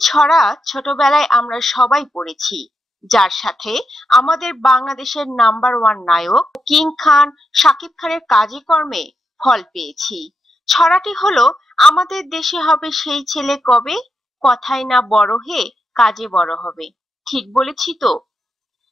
ছড়া ছোটবেলায় আমরা সবাই পড়েছি। যার সাথে আমাদের বাংলাদেশের নাম্বার ওয়ান নায়ক কিং খান, শাকিব খানের কাজে কর্মে ফল পেয়েছি। ছড়াটি হলো, আমাদের দেশে হবে সেই ছেলে কবে? কথায় না বড় হে কাজে বড় হবে। ঠিক বলেছি তো?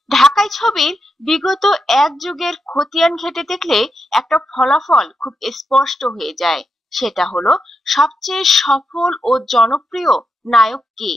ঢাকায় ছবির বিগত এক যুগের খতিয়ান ঘেটে দেখলে একটা ফলাফল খুব স্পষ্ট হয়ে যায়। সেটা হলো, সবচেয়ে সফল ও জনপ্রিয় নায়ক কে?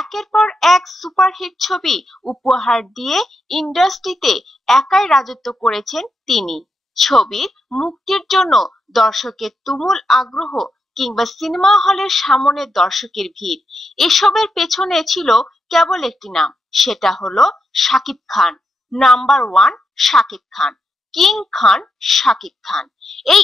একের পর এক সুপারহিট ছবি উপহার দিয়ে ইন্ডাস্ট্রিতে একাই রাজত্ব করেছেন তিনি। ছবির মুক্তির জন্য দর্শকের তুমুল আগ্রহ কিংবা সিনেমা হলের সামনে দর্শকের ভিড়, এসবের পেছনে ছিল কেবল একটি নাম, সেটা হলো Shakib Khan, number one Shakib Khan. King Khan Shakib Khan. এই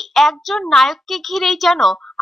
একজন নায়ককে ঘিরেই যেন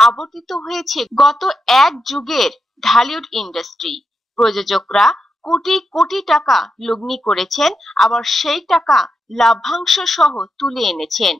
আবর্তিত হয়েছে গত এক যুগের ঢালিউড ইন্ডাস্ট্রি। প্রযোজকরা কোটি কোটি টাকা লগ্নি করেছেন, আবার সেই টাকা লাভ্যাংশ সহ তুলে এনেছেন।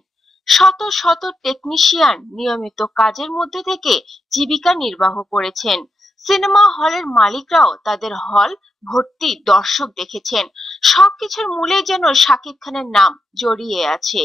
শত শত টেকনিশিয়ান নিয়মিত কাজের মধ্যে থেকে জীবিকা নির্বাহ করেছেন। সিনেমা হলের মালিকরাও তাদের হল ভর্তি দর্শক দেখেছেন। সবকিছুর মূলে যেন শাকিব খানের নাম জড়িয়ে আছে।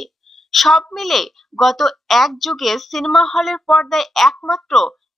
সব মিলে গত এক যুগে সিনেমা হলের পর্দায় একমাত্র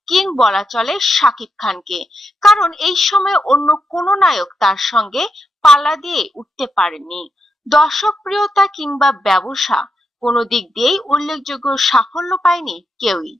কিং বলা চলে শাকিব খানকে। কারণ এই সময় অন্য কোনো নায়ক তার সঙ্গে পাল্লা দিয়ে উঠতে পারেনি দর্শক প্রিয়তা কিংবা ব্যবসা কোনো দিক দিয়েই উল্লেখযোগ্য সাফল্য পায়নি কেউই।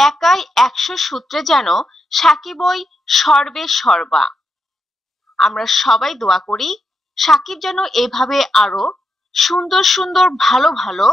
একাই একশো সূত্রে যেন সাকিবই সর্বে সর্বা। আমরা সবাই দোয়া করি সাকিব যেন এভাবে আরও সুন্দর সুন্দর ভালো ভালো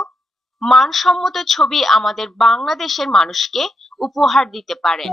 মানসম্মত ছবি আমাদের বাংলাদেশের মানুষকে উপহার দিতে পারেন।